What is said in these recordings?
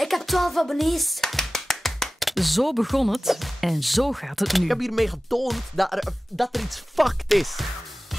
Ik heb 12 abonnees. Zo begon het en zo gaat het nu. Ik heb hiermee getoond dat er, dat er iets fucked is.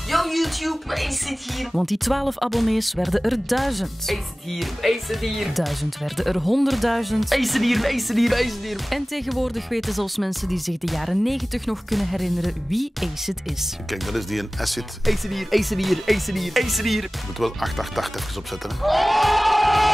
Yo YouTube, hij zit hier. Want die 12 abonnees werden er duizend. Hij zit hier, hij zit hier. Duizend werden er honderdduizend. Hij zit hier, hij zit hier, hij zit hier. En tegenwoordig weten zelfs mensen die zich de jaren 90 nog kunnen herinneren wie Acid is. Kijk, dat is die een acid. Zit hier, zit hier, zit hier, zit hier. Je moet wel 888 even opzetten. Hè?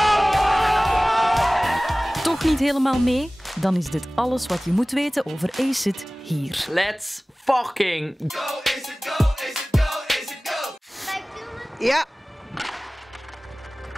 Niet helemaal mee? Dan is dit alles wat je moet weten over Acid hier. Let's fucking Ja,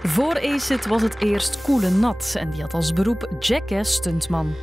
Voor Acid was het eerst Koele Nat en die had als beroep Jackass stuntman.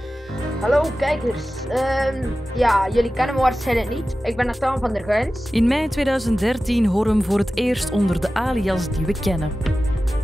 Hallo kijkers. Ehm, ja, jullie kennen me waarschijnlijk niet. Ik ben Nathan van der Guins. In mei 2013 horen we hem voor het eerst onder de alias die we kennen.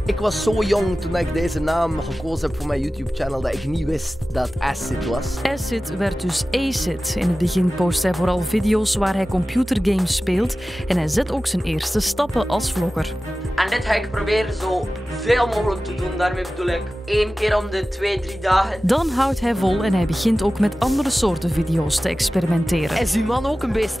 Ik was zo jong toen ik deze naam gekozen heb voor mijn YouTube-channel dat ik niet wist dat Acid was. Acid werd dus Acid. In het begin post hij vooral video's waar hij computergames speelt en hij zet ook zijn eerste stappen als vlogger. En dit ga ik proberen zo veel mogelijk te doen. Daarmee bedoel ik één keer om de twee, drie dagen. Dan houdt hij vol en hij begint ook met andere soorten video's te experimenteren. Is uw man ook een beest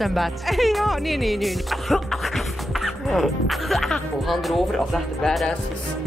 in bed? ja, nee, nee, nee. We gaan erover als echt de badass.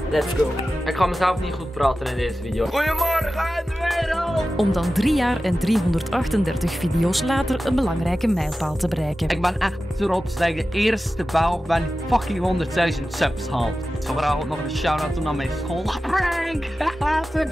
Let's go. Ik ga mezelf niet goed praten in deze video. Goedemorgen wereld! Om dan drie jaar en 338 video's later een belangrijke mijlpaal te bereiken. Ik ben echt trots dat ik de eerste Belg ben die fucking 100.000 subs haalt. Vooral ook nog een shout-out doen aan mijn school. Frank!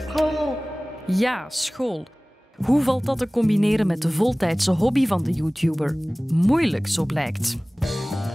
School! Ja, school. Hoe valt dat te combineren met de voltijdse hobby van de YouTuber? Moeilijk, zo blijkt.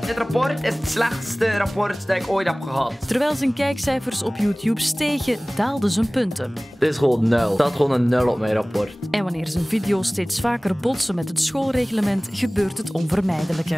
Dit rapport is het slechtste rapport dat ik ooit heb gehad. Terwijl zijn kijkcijfers op YouTube stegen, daalden zijn punten. Dit is gewoon nul. Staat gewoon een nul op mijn rapport. En wanneer zijn video's steeds vaker botsen met het schoolreglement, gebeurt het onvermijdelijke.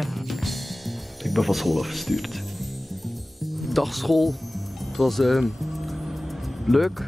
Ik ben van school afgestuurd. Dag school. Het was ehm, leuk.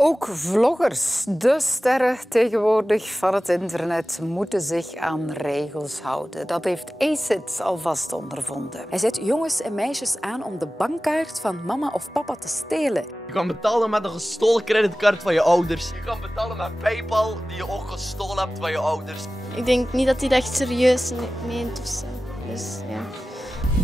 Ook vloggers, de sterren tegenwoordig van het internet, moeten zich aan regels houden. Dat heeft Acid alvast ondervonden. Hij zet jongens en meisjes aan om de bankkaart van mama of papa te stelen. Je kan betalen met een gestolen creditcard van je ouders. Je kan betalen met PayPal die je ook gestolen hebt van je ouders. Ik denk niet dat hij dat echt serieus meent of zo. Dus ja.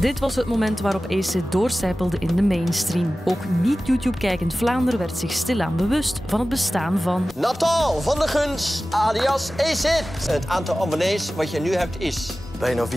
Dit was het moment waarop Acid doorcijpelde in de mainstream. Ook niet-YouTube-kijkend Vlaanderen werd zich stilaan bewust van het bestaan van Natal van de Guns, alias Acid. Het aantal abonnees wat je nu hebt is... Bijna 400.000.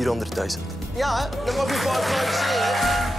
Ja, hè? dat mag u voor applaudisseren.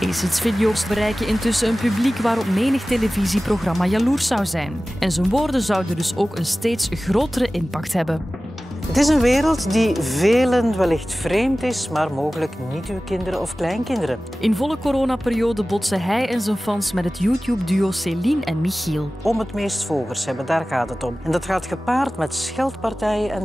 Acid's video's bereiken intussen een publiek waarop menig televisieprogramma jaloers zou zijn. En zijn woorden zouden dus ook een steeds grotere impact hebben. Het is een wereld die velen wellicht vreemd is, maar mogelijk niet uw kinderen of kleinkinderen. In volle coronaperiode botsen hij en zijn fans met het YouTube-duo Céline en Michiel. Om het meest volgers hebben, daar gaat het om. En dat gaat gepaard met scheldpartijen en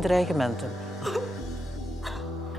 dreigementen.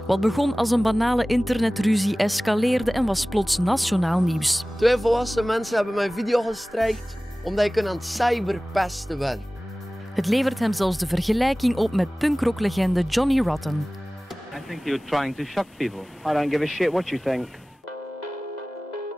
Wat begon als een banale internetruzie escaleerde en was plots nationaal nieuws. Twee volwassen mensen hebben mijn video gestrijkt omdat ik een aan het cyberpesten ben. Het levert hem zelfs de vergelijking op met punkrocklegende Johnny Rotten. I think you're trying to shock people. I don't give a shit what you think.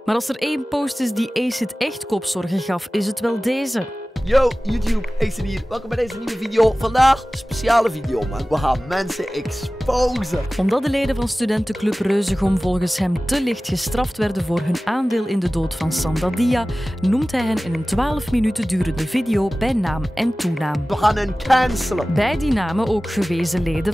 Maar als er één post is die Acid echt kopzorgen gaf, is het wel deze. Yo, YouTube, Acid hier. Welkom bij deze nieuwe video. Vandaag een speciale video, man. We gaan mensen exposen. Omdat de leden van studentenclub Reuzegom volgens hem te licht gestraft werden voor hun aandeel in de dood van Sanda Dia, noemt hij hen in een 12 minuten durende video bij naam en toenaam. We gaan hen cancelen. Bij die namen ook gewezen leden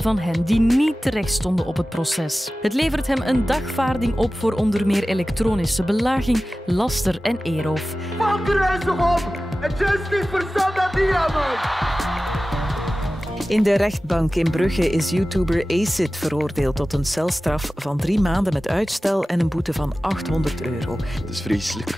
van hen die niet terecht stonden op het proces. Het levert hem een dagvaarding op voor onder meer elektronische belaging, laster en eeroof. Fuck Reuzegom! En justice voor Sanda Dia, man! In de rechtbank in Brugge is YouTuber Acid veroordeeld tot een celstraf van drie maanden met uitstel en een boete van 800 euro. Het is vreselijk.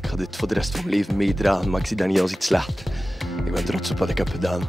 Ik ga dit voor de rest van mijn leven meedragen, maar ik zie dat niet als iets slecht. Ik ben trots op wat ik heb gedaan.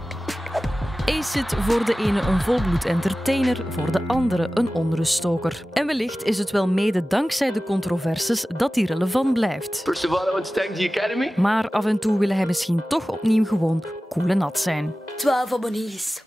Acid voor de ene een volbloed entertainer, voor de andere een onruststoker. En wellicht is het wel mede dankzij de controverses dat hij relevant blijft. First of all, I want to thank the Academy. Maar af en toe wil hij misschien toch opnieuw gewoon cool en nat zijn. 12 abonnees.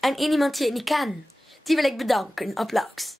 En één iemand die ik niet ken. Die wil ik bedanken. Applaus.